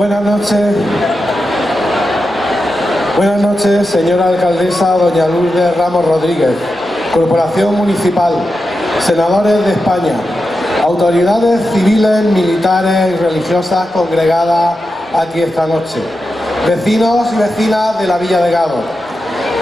Buenas noches. Buenas noches, señora alcaldesa doña Lourdes Ramos Rodríguez, Corporación Municipal, senadores de España, autoridades civiles, militares y religiosas congregadas aquí esta noche, vecinos y vecinas de la Villa de Gado.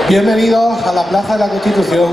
Bienvenidos a la Plaza de la Constitución,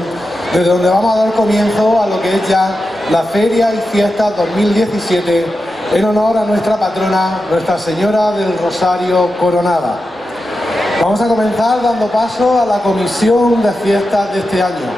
desde donde vamos a dar comienzo a lo que es ya la Feria y Fiesta 2017 en honor a nuestra patrona, Nuestra Señora del Rosario Coronada. Vamos a comenzar dando paso a la comisión de fiestas de este año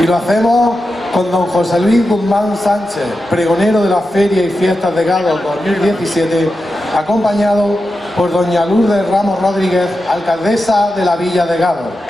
y lo hacemos con don José Luis Guzmán Sánchez, pregonero de la Feria y Fiestas de Gado 2017, acompañado por doña Lourdes Ramos Rodríguez, alcaldesa de la Villa de Gado.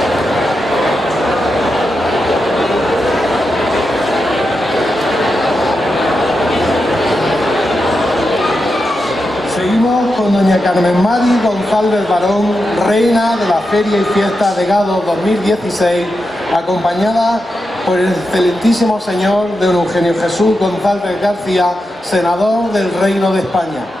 Carmen Mari González Barón, reina de la Feria y Fiesta de Gado 2016, acompañada por el excelentísimo señor don Eugenio Jesús González García, senador del Reino de España.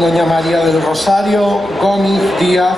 Doña María del Rosario Gómez Díaz,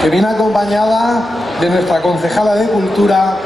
que viene acompañada de nuestra concejala de Cultura,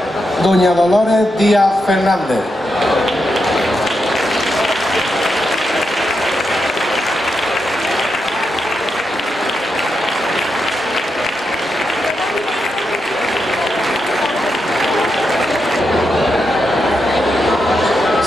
doña Dolores Díaz Fernández.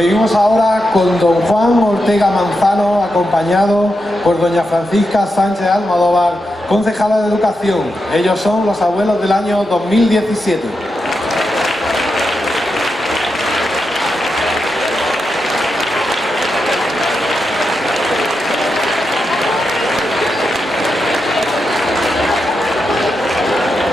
Seguimos ahora con don Juan Ortega Manzano, acompañado por doña Francisca Sánchez Almodóvar, concejala de Educación. Ellos son los abuelos del año 2017.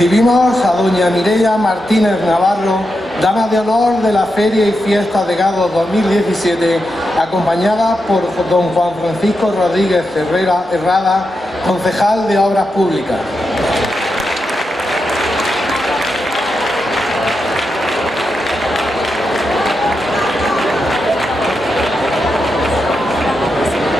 Recibimos a doña Mireia Martínez Navarro, dama de honor de la Feria y Fiesta de Gado 2017, acompañada por don Juan Francisco Rodríguez Herrera Herrada, concejal de Obras Públicas.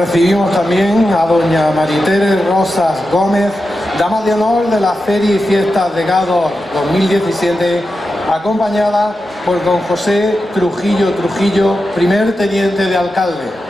Recibimos también a doña Maritere Rosas Gómez, dama de honor de la Feria y Fiestas de Gado 2017, acompañada por don José Trujillo Trujillo, primer teniente de alcalde.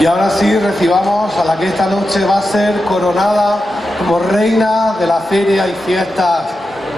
Y ahora sí recibamos a la que esta noche va a ser coronada como reina de la Feria y Fiestas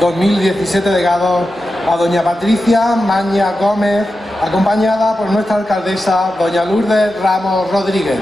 2017 de Gado, a doña Patricia Maña Gómez, acompañada por nuestra alcaldesa, doña Lourdes Ramos Rodríguez.